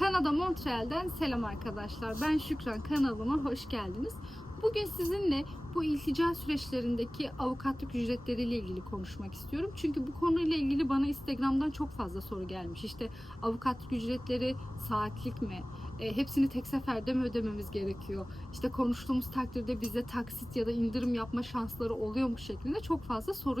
Kanada Montreal'den selam arkadaşlar. Ben Şükran kanalıma hoş geldiniz. Bugün sizinle bu iltica süreçlerindeki avukatlık ücretleriyle ilgili konuşmak istiyorum. Çünkü bu konuyla ilgili bana Instagram'dan çok fazla soru gelmiş. İşte avukatlık ücretleri saatlik mi? E, hepsini tek seferde mi ödememiz gerekiyor? İşte konuştuğumuz takdirde bize taksit ya da indirim yapma şansları oluyor mu şeklinde çok fazla soru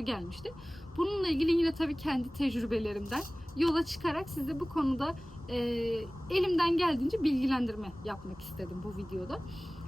gelmişti. Bununla ilgili yine tabii kendi tecrübelerimden yola çıkarak size bu konuda e, elimden geldiğince bilgilendirme yapmak istedim bu videoda.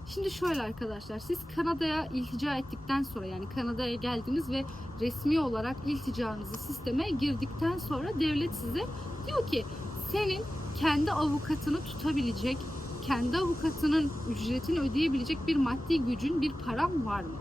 Şimdi şöyle arkadaşlar siz Kanada'ya iltica ettikten sonra yani Kanada'ya geldiniz ve resmi olarak ilticanızı sisteme girdikten sonra devlet size diyor ki senin kendi avukatını tutabilecek, kendi avukatının ücretini ödeyebilecek bir maddi gücün, bir param var mı?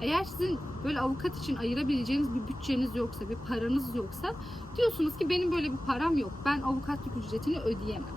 Eğer sizin böyle avukat için ayırabileceğiniz bir bütçeniz yoksa, bir paranız yoksa diyorsunuz ki benim böyle bir param yok. Ben avukatlık ücretini ödeyemem.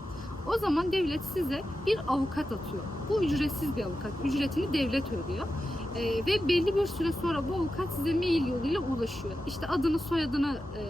O zaman devlet size bir avukat atıyor. Bu ücretsiz bir avukat. Ücretini devlet ödüyor. Ee, ve belli bir süre sonra bu avukat size mail yoluyla ulaşıyor. İşte adını soyadını e,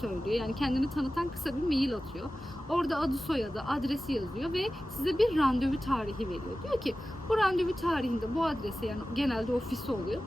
söylüyor. Yani kendini tanıtan kısa bir mail atıyor. Orada adı soyadı, adresi yazıyor ve size bir randevu tarihi veriyor. Diyor ki bu randevu tarihinde bu adrese yani genelde ofisi oluyor.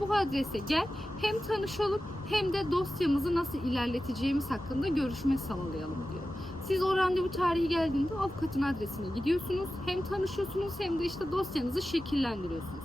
Bu adrese gel hem tanışalım hem de dosyamızı nasıl ilerleteceğimiz hakkında görüşme sağlayalım diyor. Siz o randevu tarihi geldiğinde avukatın adresine gidiyorsunuz. Hem tanışıyorsunuz hem de işte dosyanızı şekillendiriyorsunuz.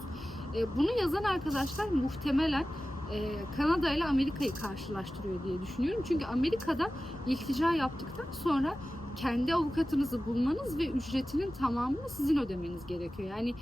E, bunu yazan arkadaşlar muhtemelen e, Kanada ile Amerika'yı karşılaştırıyor diye düşünüyorum. Çünkü Amerika'da iltica yaptıktan sonra kendi avukatınızı bulmanız ve ücretinin tamamını sizin ödemeniz gerekiyor. Yani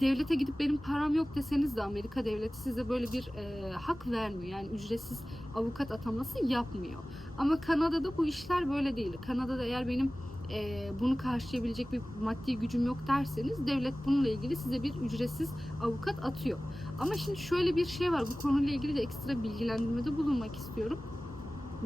devlete gidip benim param yok deseniz de Amerika devleti size böyle bir e, hak vermiyor. Yani ücretsiz avukat ataması yapmıyor. Ama Kanada'da bu işler böyle değil. Kanada'da eğer benim e, bunu karşılayabilecek bir maddi gücüm yok derseniz devlet bununla ilgili size bir ücretsiz avukat atıyor. Ama şimdi şöyle bir şey var. Bu konuyla ilgili de ekstra bilgilendirmede bulunmak istiyorum.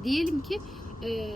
Diyelim ki e,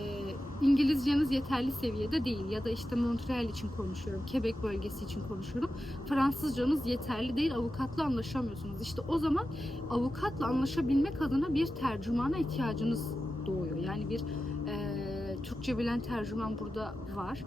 İngilizceniz yeterli seviyede değil ya da işte Montreal için konuşuyorum, Quebec bölgesi için konuşuyorum. Fransızcanız yeterli değil, avukatla anlaşamıyorsunuz. İşte o zaman avukatla anlaşabilmek adına bir tercümana ihtiyacınız doğuyor. Yani bir e, Türkçe bilen tercüman burada var.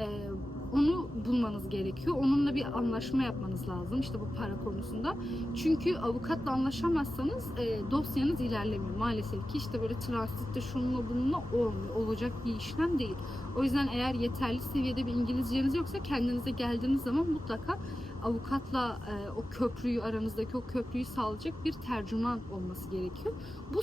E, onu bulmanız gerekiyor. Onunla bir anlaşma yapmanız lazım işte bu para konusunda. Çünkü avukatla anlaşamazsanız e, dosyanız ilerlemiyor. Maalesef ki işte böyle transitte şununla bununla olmuyor. Olacak bir işlem değil. O yüzden eğer yeterli seviyede bir İngilizceniz yoksa kendinize geldiğiniz zaman mutlaka avukatla e, o köprüyü aranızdaki o köprüyü sağlayacak bir tercüman olması gerekiyor. Bu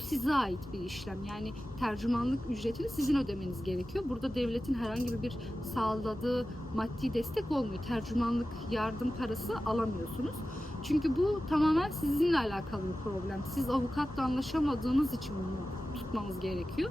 size ait bir işlem. Yani tercümanlık ücretini sizin ödemeniz gerekiyor. Burada devletin herhangi bir sağladığı maddi destek olmuyor. Tercümanlık yardım parası alamıyorsunuz. Çünkü bu tamamen sizinle alakalı bir problem. Siz avukatla anlaşamadığınız için bunu tutmanız gerekiyor.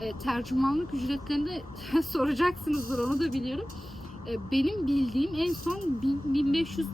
E, tercümanlık ücretlerini soracaksınızdır onu da biliyorum. E, benim bildiğim en son 1500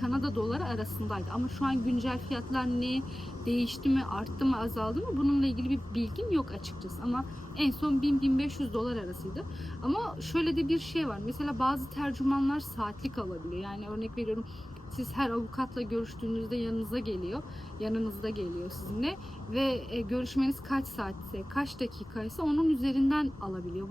Kanada doları arasındaydı. Ama şu an güncel fiyatlar ne değişti mi, arttı mı, azaldı mı bununla ilgili bir bilgim yok açıkçası. Ama en son 1000-1500 dolar arasıydı. Ama şöyle de bir şey var. Mesela bazı tercümanlar saatlik alabiliyor. Yani örnek veriyorum siz her avukatla görüştüğünüzde yanınıza geliyor. Yanınızda geliyor sizinle ve e, görüşmeniz kaç saatse, kaç dakikaysa onun üzerinden alabiliyor.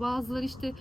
Bazıları işte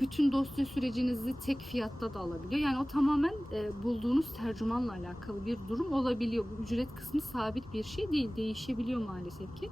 bütün dosya sürecinizi tek fiyatta da alabiliyor. Yani o tamamen e, bulduğunuz tercümanla alakalı bir durum olabiliyor. Bu ücret kısmı sabit bir şey değil. Değişebiliyor maalesef ki.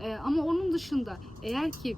E, ama onun dışında eğer ki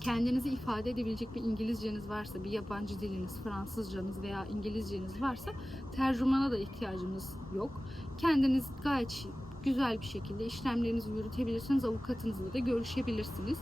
kendinizi ifade edebilecek bir İngilizceniz varsa, bir yabancı diliniz, Fransızcanız veya İngilizceniz varsa tercümana da ihtiyacınız yok. Kendiniz gayet güzel bir şekilde işlemlerinizi yürütebilirsiniz. Avukatınızla da görüşebilirsiniz.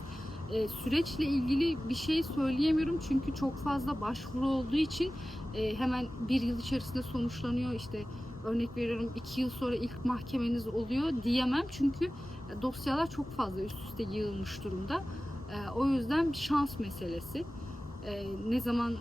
E, süreçle ilgili bir şey söyleyemiyorum çünkü çok fazla başvuru olduğu için e, hemen bir yıl içerisinde sonuçlanıyor. İşte örnek veriyorum iki yıl sonra ilk mahkemeniz oluyor diyemem çünkü dosyalar çok fazla üst üste yığılmış durumda. E, o yüzden şans meselesi. E, ne zaman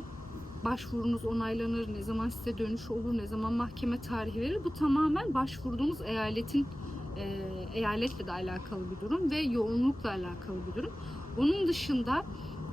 başvurunuz onaylanır, ne zaman size dönüş olur, ne zaman mahkeme tarihi verir bu tamamen başvurduğunuz eyaletin e, eyaletle de alakalı bir durum ve yoğunlukla alakalı bir durum. Onun dışında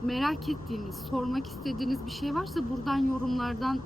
merak ettiğiniz, sormak istediğiniz bir şey varsa buradan yorumlardan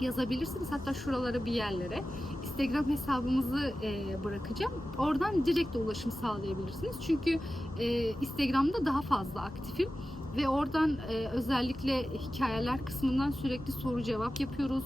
yazabilirsiniz. Hatta şuralara bir yerlere. Instagram hesabımızı e, bırakacağım. Oradan direkt ulaşım sağlayabilirsiniz. Çünkü e, Instagram'da daha fazla aktifim. Ve oradan e, özellikle hikayeler kısmından sürekli soru cevap yapıyoruz.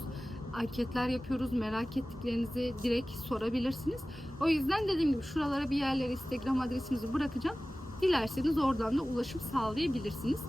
Anketler yapıyoruz. Merak ettiklerinizi direkt sorabilirsiniz. O yüzden dediğim gibi şuralara bir yerlere Instagram adresimizi bırakacağım. Dilerseniz oradan da ulaşım sağlayabilirsiniz.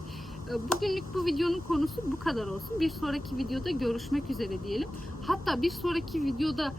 E, Bugünlük bu videonun konusu bu kadar olsun. Bir sonraki videoda görüşmek üzere diyelim. Hatta bir sonraki videoda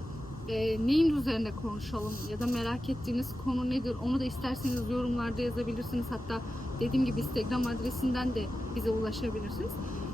e, neyin üzerine konuşalım ya da merak ettiğiniz konu nedir onu da isterseniz yorumlarda yazabilirsiniz. Hatta dediğim gibi Instagram adresinden de bize ulaşabilirsiniz.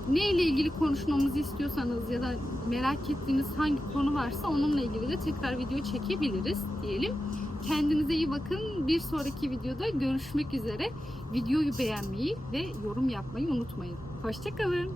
Ne ile ilgili konuşmamızı istiyorsanız ya da merak ettiğiniz hangi konu varsa onunla ilgili de tekrar video çekebiliriz diyelim. Kendinize iyi bakın. Bir sonraki videoda görüşmek üzere. Videoyu beğenmeyi ve yorum yapmayı unutmayın. Hoşçakalın.